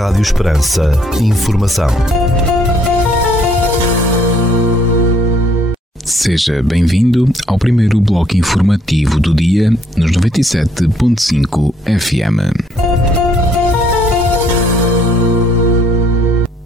Rádio Esperança. Informação. Seja bem-vindo ao primeiro bloco informativo do dia nos 97.5 FM.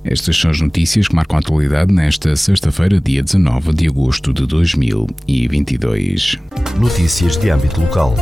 Estas são as notícias que marcam a atualidade nesta sexta-feira, dia 19 de agosto de 2022. Notícias de âmbito local.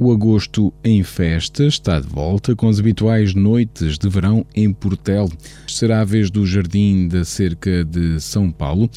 O agosto em festa está de volta com as habituais noites de verão em Portel. Será a vez do Jardim da Cerca de São Paulo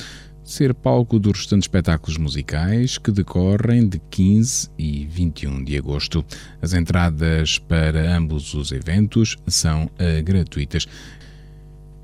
ser palco dos restantes espetáculos musicais que decorrem de 15 e 21 de agosto. As entradas para ambos os eventos são uh, gratuitas.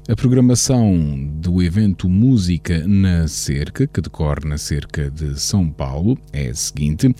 A programação do evento Música na Cerca, que decorre na Cerca de São Paulo, é a seguinte.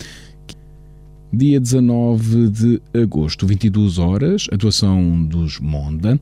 Dia 19 de agosto, 22 horas, atuação dos Monda.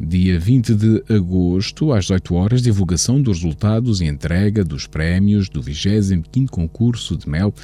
Dia 20 de agosto, às 18 horas, divulgação dos resultados e entrega dos prémios do 25º concurso de mel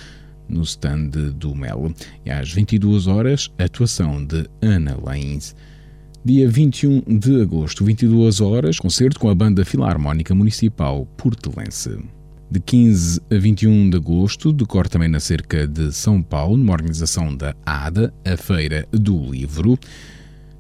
no stand do Mel. E às 22 horas, atuação de Ana Lains. Dia 21 de agosto, 22 horas, concerto com a Banda Filarmónica Municipal Portelense de 15 a 21 de agosto, decorre também na cerca de São Paulo, numa organização da ADA, a Feira do Livro.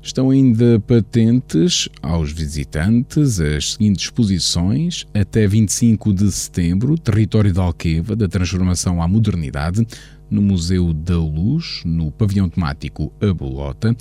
Estão ainda patentes aos visitantes as seguintes exposições. Até 25 de setembro, Território da Alqueva, da Transformação à Modernidade, no Museu da Luz, no pavilhão temático A Bolota,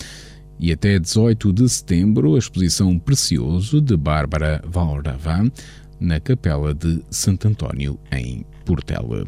e até 18 de setembro, a exposição Precioso, de Bárbara Valravan, na Capela de Santo António, em Portela.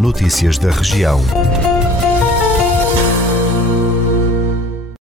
Notícias da região.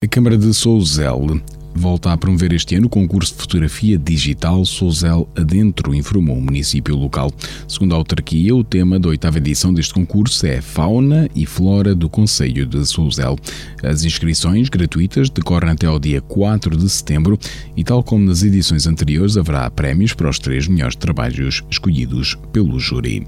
A Câmara de Souzel volta a promover este ano o concurso de fotografia digital Souzel Adentro, informou o município local. Segundo a autarquia, o tema da oitava edição deste concurso é Fauna e Flora do Conselho de Souzel. As inscrições gratuitas decorrem até ao dia 4 de setembro e, tal como nas edições anteriores, haverá prémios para os três melhores trabalhos escolhidos pelo júri.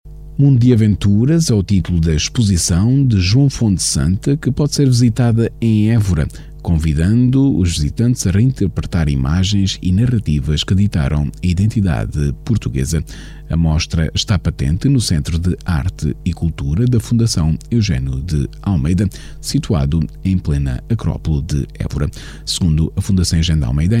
Mundo de Aventuras é o título da exposição de João Fonte Santa que pode ser visitada em Évora convidando os visitantes a reinterpretar imagens e narrativas que ditaram a identidade portuguesa. A mostra está patente no Centro de Arte e Cultura da Fundação Eugênio de Almeida, situado em plena Acrópole de Évora. Segundo a Fundação Eugênio de Almeida, a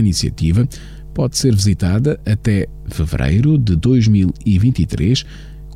iniciativa pode ser visitada até fevereiro de 2023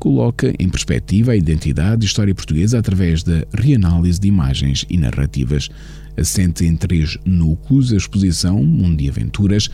coloca em perspectiva a identidade e história portuguesa através da reanálise de imagens e narrativas. Assente em três núcleos, a exposição Mundo de Aventuras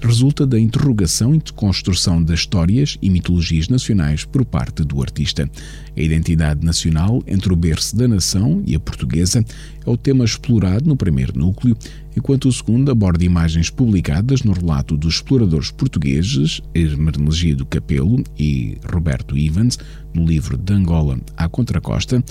resulta da interrogação e construção das histórias e mitologias nacionais por parte do artista. A identidade nacional entre o berço da nação e a portuguesa é o tema explorado no primeiro núcleo, enquanto o segundo aborda imagens publicadas no relato dos exploradores portugueses Hermenegildo Capelo e Roberto Evans, no livro De Angola à Contracosta,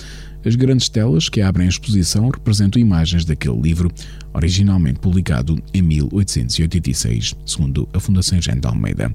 as grandes telas que abrem a exposição representam imagens daquele livro, originalmente publicado em 1886, segundo a Fundação Jean de Almeida.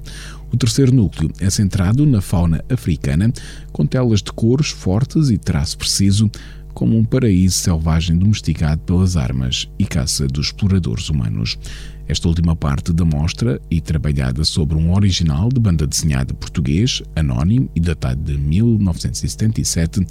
O terceiro núcleo é centrado na fauna africana, com telas de cores fortes e traço preciso, como um paraíso selvagem domesticado pelas armas e caça dos exploradores humanos. Esta última parte da mostra, e trabalhada sobre um original de banda desenhada português, anónimo e datado de 1977,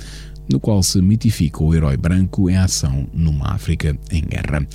no qual se mitifica o herói branco em ação numa África em guerra.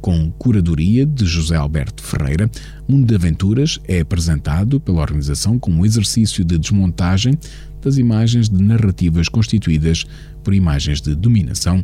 Com curadoria de José Alberto Ferreira, Mundo de Aventuras é apresentado pela organização como um exercício de desmontagem das imagens de narrativas constituídas por imagens de dominação,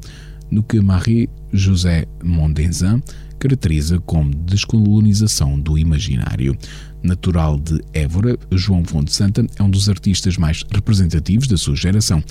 no que Marie-José Mondenzin caracteriza como descolonização do imaginário. Natural de Évora, João Fonte Santa é um dos artistas mais representativos da sua geração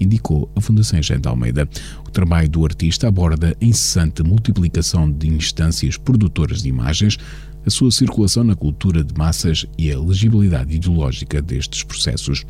indicou a Fundação de Almeida. O trabalho do artista aborda a incessante multiplicação de instâncias produtoras de imagens, a sua circulação na cultura de massas e a legibilidade ideológica destes processos.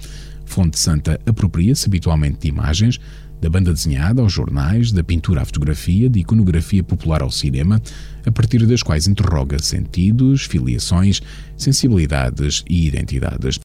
Fonte Santa apropria-se habitualmente de imagens, da banda desenhada aos jornais, da pintura à fotografia, de iconografia popular ao cinema, a partir das quais interroga sentidos, filiações, sensibilidades e identidades.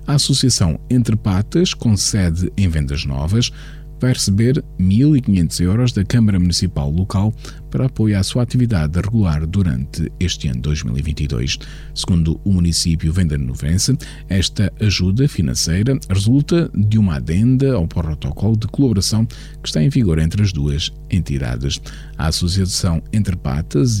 A associação Entre Patas, com sede em Vendas Novas, vai receber 1.500 euros da Câmara Municipal local para apoio à sua atividade regular durante este ano 2022. Segundo o município Venda Novense, esta ajuda financeira resulta de uma adenda ao protocolo de colaboração que está em vigor entre as duas entidades. A Associação Entre Patas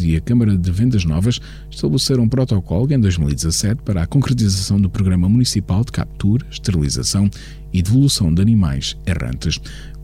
e a Câmara de Vendas Novas estabeleceram um protocolo em 2017 para a concretização do Programa Municipal de Captura, Esterilização e Devolução de Animais Errantes.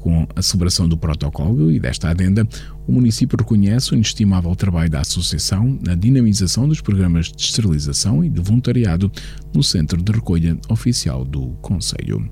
Com a celebração do protocolo e desta adenda, o município reconhece o inestimável trabalho da Associação na dinamização dos programas de esterilização e de voluntariado no Centro de Recolha Oficial do Conselho.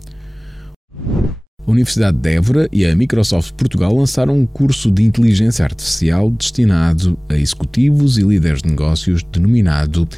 A Universidade de Évora e a Microsoft Portugal lançaram um curso de inteligência artificial destinado a executivos e líderes de negócios denominado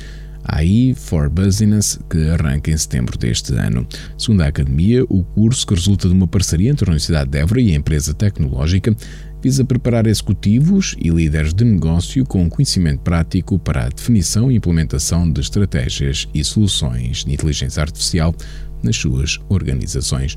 AI for Business, que arranca em setembro deste ano. Segundo a Academia, o curso, que resulta de uma parceria entre a Universidade de Évora e a empresa tecnológica, visa preparar executivos e líderes de negócio com conhecimento prático para a definição e implementação de estratégias e soluções de inteligência artificial nas suas organizações.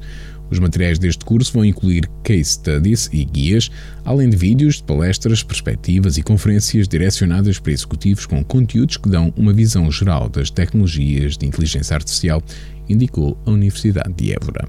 Os materiais deste curso vão incluir case studies e guias, além de vídeos de palestras, perspectivas e conferências direcionadas para executivos com conteúdos que dão uma visão geral das tecnologias de inteligência artificial, indicou a Universidade de Évora.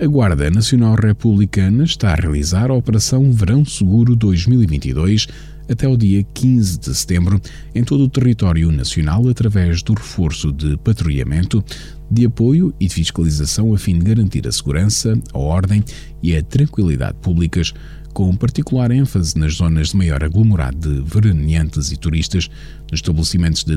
A Guarda Nacional Republicana está a realizar a Operação Verão Seguro 2022 até o dia 15 de setembro em todo o território nacional através do reforço de patrulhamento, de apoio e de fiscalização a fim de garantir a segurança, a ordem e a tranquilidade públicas, com particular ênfase nas zonas de maior aglomerado de veraneantes e turistas, nos estabelecimentos de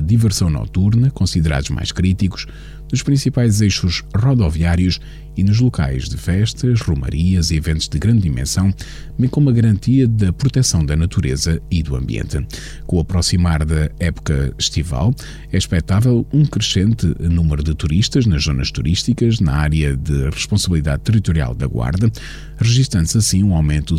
diversão noturna, considerados mais críticos, nos principais eixos rodoviários e nos locais de festas, romarias e eventos de grande dimensão, bem como a garantia da proteção da natureza e do ambiente. Com o aproximar da época estival, é expectável um crescente número de turistas nas zonas turísticas, na área de responsabilidade territorial da Guarda, registrando-se assim um aumento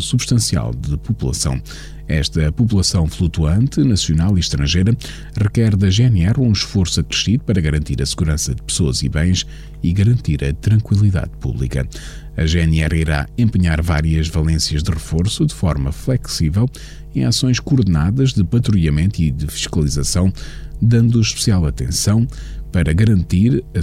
substancial de população. Esta população flutuante, nacional e estrangeira, requer da GNR um esforço acrescido para garantir a segurança de pessoas e bens e garantir a tranquilidade pública. A GNR irá empenhar várias valências de reforço de forma flexível em ações coordenadas de patrulhamento e de fiscalização, dando especial atenção para garantir a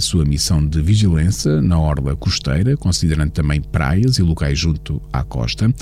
sua missão de vigilância na orla costeira, considerando também praias e locais junto à costa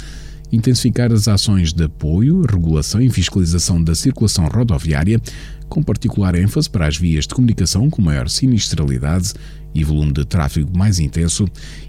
intensificar as ações de apoio, regulação e fiscalização da circulação rodoviária, com particular ênfase para as vias de comunicação com maior sinistralidade e volume de tráfego mais intenso,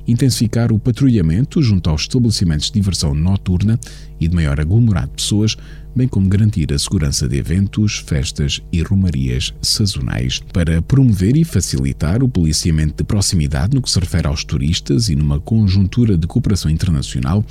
intensificar o patrulhamento junto aos estabelecimentos de diversão noturna e de maior aglomerado de pessoas, bem como garantir a segurança de eventos, festas e romarias sazonais, para promover e facilitar o policiamento de proximidade no que se refere aos turistas e numa conjuntura de cooperação internacional,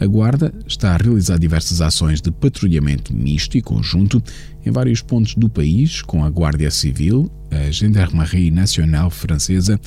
a Guarda está a realizar diversas ações de patrulhamento misto e conjunto em vários pontos do país, com a Guardia Civil, a Gendarmerie Nacional Francesa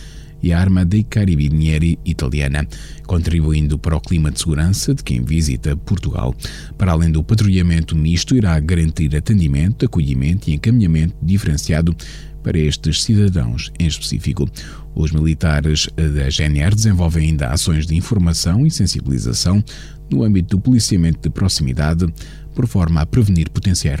e a Arma dei Carabinieri italiana, contribuindo para o clima de segurança de quem visita Portugal. Para além do patrulhamento misto, irá garantir atendimento, acolhimento e encaminhamento diferenciado para estes cidadãos em específico. Os militares da GNR desenvolvem ainda ações de informação e sensibilização no âmbito do policiamento de proximidade, por forma a prevenir potenciais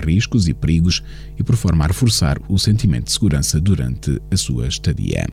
riscos e perigos e por forma a reforçar o sentimento de segurança durante a sua estadia.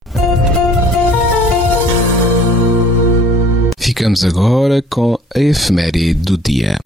Ficamos agora com a efeméride do dia.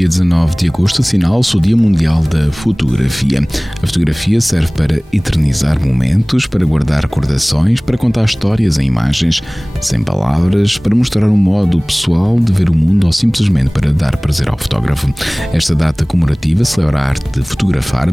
Dia 19 de agosto assinala-se o Dia Mundial da Fotografia. A fotografia serve para eternizar momentos, para guardar recordações, para contar histórias em imagens, sem palavras, para mostrar um modo pessoal de ver o mundo ou simplesmente para dar prazer ao fotógrafo. Esta data comemorativa celebra a arte de fotografar,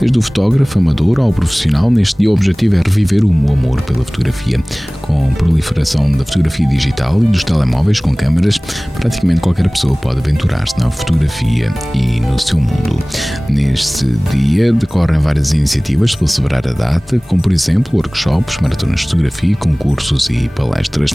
desde o fotógrafo amador ao profissional. Neste dia, o objetivo é reviver o amor pela fotografia. Com a proliferação da fotografia digital e dos telemóveis com câmeras, praticamente qualquer pessoa pode aventurar-se na fotografia fotografia e no seu mundo. Neste dia decorrem várias iniciativas para celebrar a data, como por exemplo workshops, maratonas de fotografia, concursos e palestras.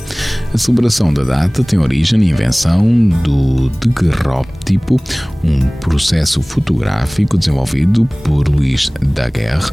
A celebração da data tem origem na invenção do daguerrótipo, um processo fotográfico desenvolvido por Louis Daguerre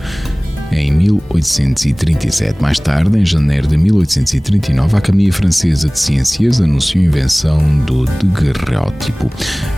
em 1837. Mais tarde, em janeiro de 1839, a Academia Francesa de Ciências anunciou a invenção do daguerreótipo.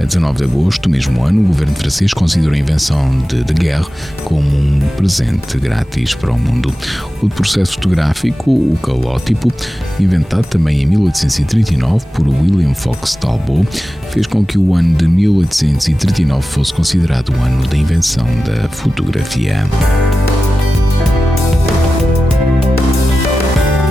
A 19 de agosto do mesmo ano, o governo francês considerou a invenção de Daguerre como um presente grátis para o mundo. O processo fotográfico, o calótipo, inventado também em 1839 por William Fox Talbot, fez com que o ano de 1839 fosse considerado o ano da invenção da fotografia.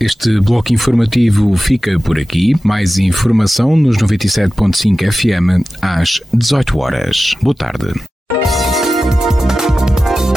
Este bloco informativo fica por aqui. Mais informação nos 97.5 FM às 18 horas. Boa tarde.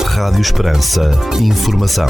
Rádio Esperança. Informação.